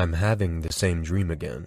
I'm having the same dream again.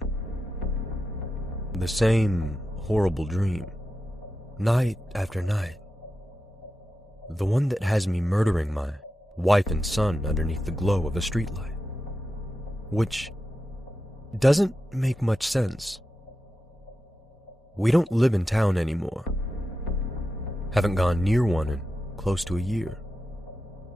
The same horrible dream. Night after night. The one that has me murdering my wife and son underneath the glow of a streetlight. Which doesn't make much sense. We don't live in town anymore. Haven't gone near one in close to a year.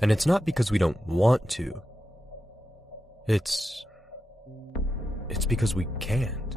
And it's not because we don't want to. It's it's because we can't.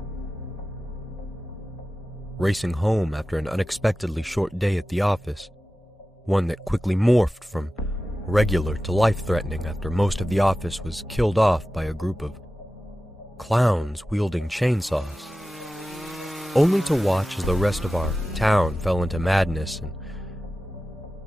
Racing home after an unexpectedly short day at the office, one that quickly morphed from regular to life threatening after most of the office was killed off by a group of clowns wielding chainsaws, only to watch as the rest of our town fell into madness and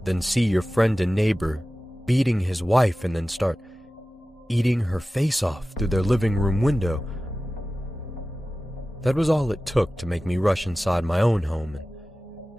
then see your friend and neighbor beating his wife and then start eating her face off through their living room window that was all it took to make me rush inside my own home and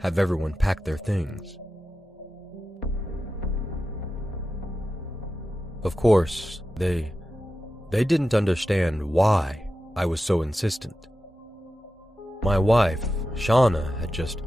have everyone pack their things. Of course, they they didn't understand why I was so insistent. My wife, Shauna, had just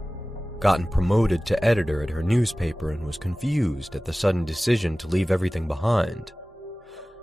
gotten promoted to editor at her newspaper and was confused at the sudden decision to leave everything behind.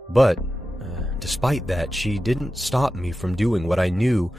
But, uh, despite that, she didn't stop me from doing what I knew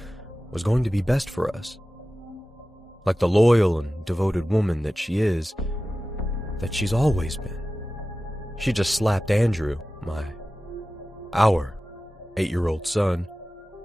was going to be best for us. Like the loyal and devoted woman that she is, that she's always been. She just slapped Andrew, my, our eight year old son,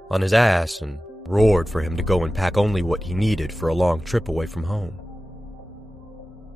on his ass and roared for him to go and pack only what he needed for a long trip away from home.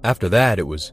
After that, it was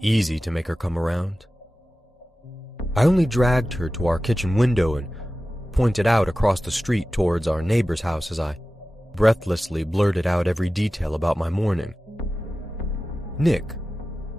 easy to make her come around. I only dragged her to our kitchen window and pointed out across the street towards our neighbor's house as I breathlessly blurted out every detail about my morning. Nick,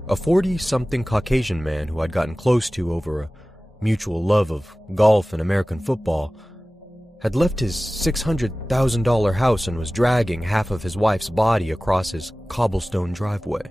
a 40 something Caucasian man who I'd gotten close to over a mutual love of golf and American football, had left his $600,000 house and was dragging half of his wife's body across his cobblestone driveway.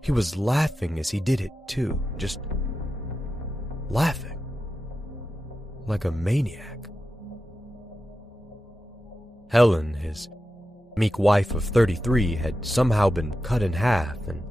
He was laughing as he did it, too, just laughing like a maniac. Helen, his meek wife of 33, had somehow been cut in half, and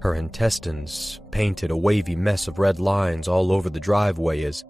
her intestines painted a wavy mess of red lines all over the driveway as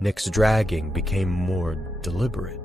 Nick's dragging became more deliberate.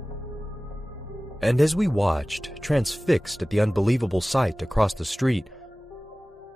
And as we watched, transfixed at the unbelievable sight across the street,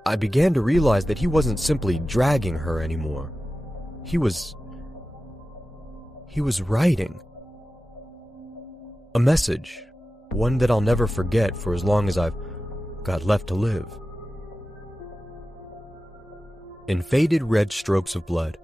I began to realize that he wasn't simply dragging her anymore. He was he was writing. A message, one that I'll never forget for as long as I've got left to live. In faded red strokes of blood,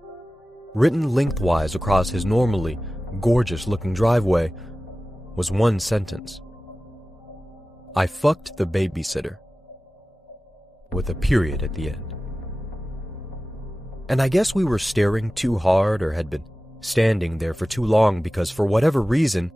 written lengthwise across his normally gorgeous looking driveway, was one sentence I fucked the babysitter. With a period at the end. And I guess we were staring too hard or had been standing there for too long because, for whatever reason,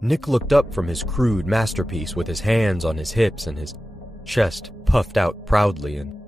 Nick looked up from his crude masterpiece with his hands on his hips and his chest puffed out proudly and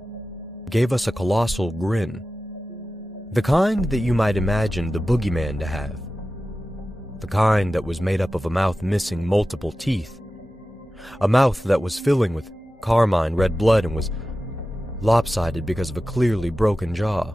gave us a colossal grin. The kind that you might imagine the boogeyman to have. The kind that was made up of a mouth missing multiple teeth. A mouth that was filling with carmine red blood and was lopsided because of a clearly broken jaw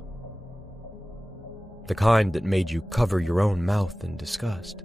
the kind that made you cover your own mouth in disgust.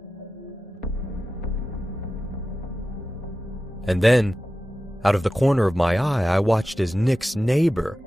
And then, out of the corner of my eye, I watched as Nick's neighbor,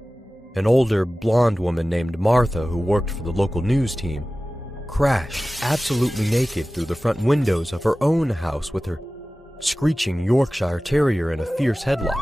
an older blonde woman named Martha who worked for the local news team, crashed absolutely naked through the front windows of her own house with her screeching Yorkshire Terrier in a fierce headlock.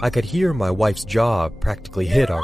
I could hear my wife's jaw practically hit our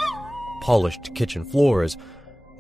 polished kitchen floor as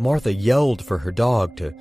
Martha yelled for her dog to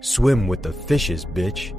swim with the fishes, bitch,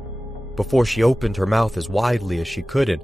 before she opened her mouth as widely as she could and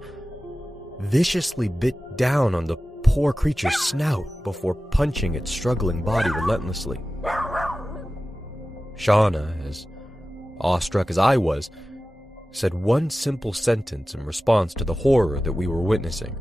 viciously bit down on the poor creature's snout before punching its struggling body relentlessly. Shauna, as awestruck as I was, said one simple sentence in response to the horror that we were witnessing.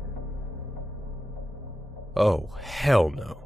Oh, hell no.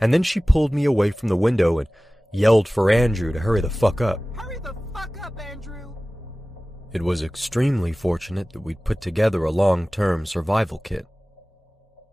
And then she pulled me away from the window and yelled for Andrew to hurry the fuck up. Hurry the fuck up, Andrew! It was extremely fortunate that we'd put together a long term survival kit,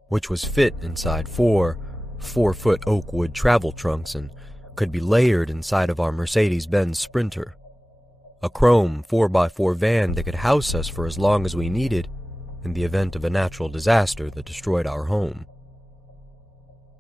which was fit inside four four foot oak wood travel trunks and could be layered inside of our Mercedes Benz Sprinter, a chrome 4x4 van that could house us for as long as we needed in the event of a natural disaster that destroyed our home.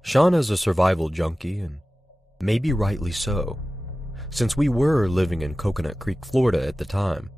Shauna's a survival junkie, and maybe rightly so, since we were living in Coconut Creek, Florida at the time,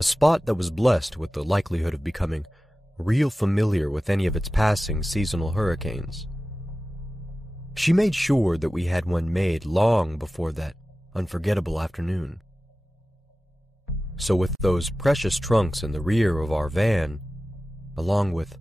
a spot that was blessed with the likelihood of becoming real familiar with any of its passing seasonal hurricanes. She made sure that we had one made long before that unforgettable afternoon. So, with those precious trunks in the rear of our van, along with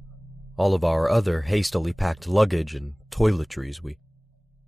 all of our other hastily packed luggage and toiletries, we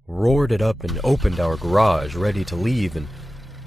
roared it up and opened our garage, ready to leave and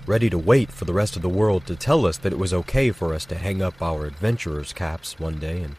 ready to wait for the rest of the world to tell us that it was okay for us to hang up our adventurer's caps one day and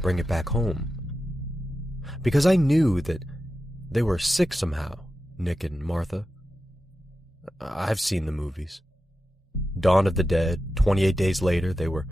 bring it back home. Because I knew that they were sick somehow, Nick and Martha. I've seen the movies. Dawn of the Dead, 28 days later, they were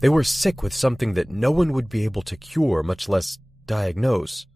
they were sick with something that no one would be able to cure, much less diagnose.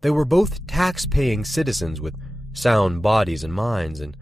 They were both tax-paying citizens with sound bodies and minds, and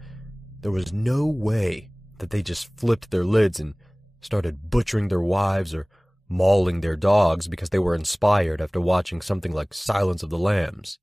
there was no way that they just flipped their lids and started butchering their wives or mauling their dogs because they were inspired after watching something like Silence of the Lambs.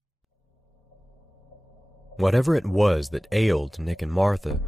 Whatever it was that ailed Nick and Martha,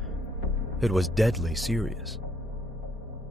it was deadly serious.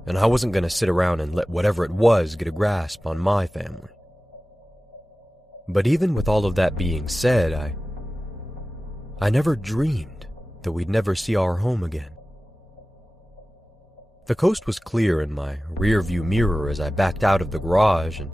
And I wasn't going to sit around and let whatever it was get a grasp on my family. But even with all of that being said, I. I never dreamed that we'd never see our home again. The coast was clear in my rearview mirror as I backed out of the garage, and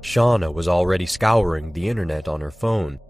Shauna was already scouring the internet on her phone,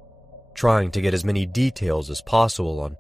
trying to get as many details as possible on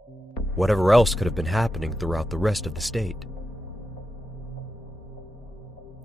whatever else could have been happening throughout the rest of the state.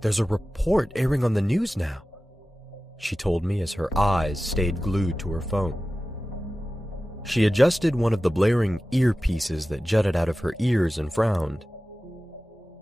There's a report airing on the news now, she told me as her eyes stayed glued to her phone. She adjusted one of the blaring earpieces that jutted out of her ears and frowned.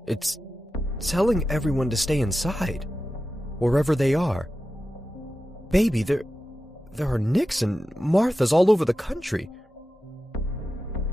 It's telling everyone to stay inside, wherever they are. Baby, there, there are Nicks and Marthas all over the country.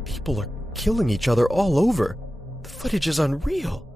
People are killing each other all over. The footage is unreal.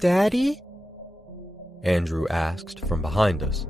Daddy? Andrew asked from behind us.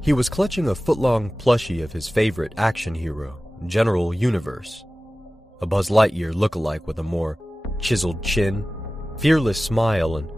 He was clutching a foot-long plushie of his favorite action hero, General Universe, a Buzz Lightyear look-alike with a more chiseled chin, fearless smile, and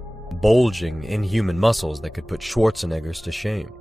bulging, inhuman muscles that could put Schwarzeneggers to shame.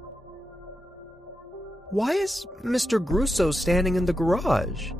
Why is Mr. Grusso standing in the garage?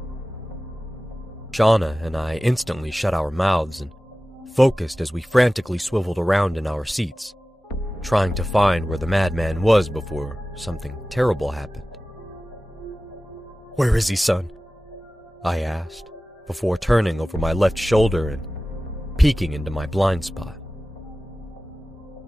Shauna and I instantly shut our mouths and focused as we frantically swiveled around in our seats, trying to find where the madman was before something terrible happened. Where is he, son? I asked, before turning over my left shoulder and peeking into my blind spot.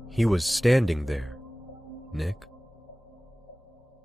He was standing there, Nick.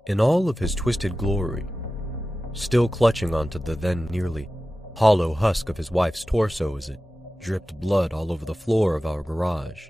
In all of his twisted glory, still clutching onto the then nearly hollow husk of his wife's torso as it dripped blood all over the floor of our garage.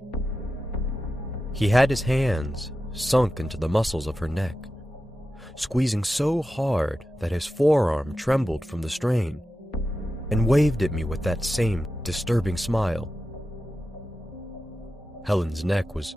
He had his hands sunk into the muscles of her neck, squeezing so hard that his forearm trembled from the strain and waved at me with that same disturbing smile. Helen's neck was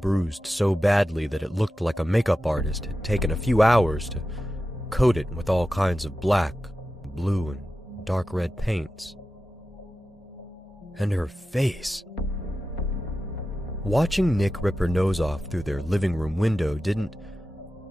bruised so badly that it looked like a makeup artist had taken a few hours to coat it with all kinds of black, blue, and dark red paints. And her face. Watching Nick rip her nose off through their living room window didn't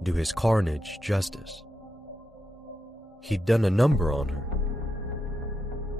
do his carnage justice. He'd done a number on her,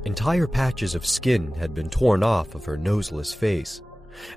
Entire patches of skin had been torn off of her noseless face,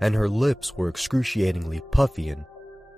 and her lips were excruciatingly puffy and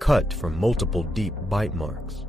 cut from multiple deep bite marks.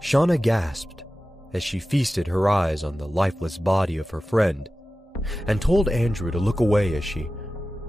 Shauna gasped as she feasted her eyes on the lifeless body of her friend and told Andrew to look away as she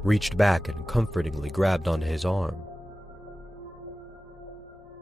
reached back and comfortingly grabbed onto his arm.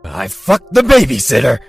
I fucked the babysitter!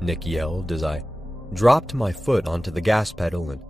Nick yelled as I dropped my foot onto the gas pedal and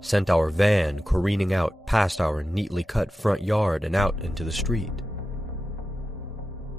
sent our van careening out past our neatly cut front yard and out into the street.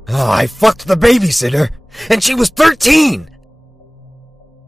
Oh, I fucked the babysitter, and she was 13!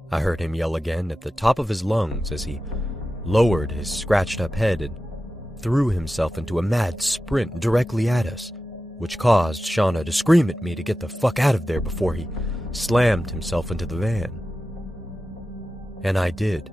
I heard him yell again at the top of his lungs as he lowered his scratched up head and threw himself into a mad sprint directly at us, which caused Shauna to scream at me to get the fuck out of there before he slammed himself into the van. And I did,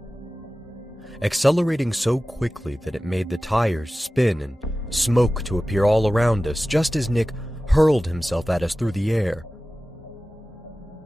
accelerating so quickly that it made the tires spin and smoke to appear all around us just as Nick hurled himself at us through the air.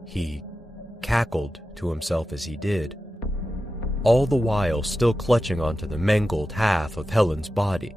He cackled to himself as he did, all the while still clutching onto the mangled half of Helen's body,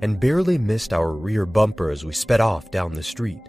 and barely missed our rear bumper as we sped off down the street.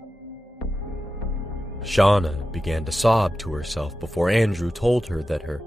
Shauna began to sob to herself before Andrew told her that her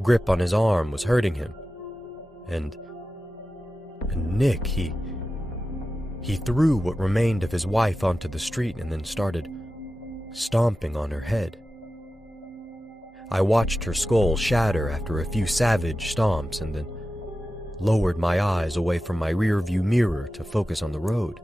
grip on his arm was hurting him. And, and Nick, he he threw what remained of his wife onto the street and then started stomping on her head. I watched her skull shatter after a few savage stomps and then lowered my eyes away from my rearview mirror to focus on the road.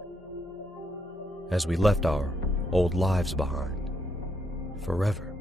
As we left our old lives behind, forever.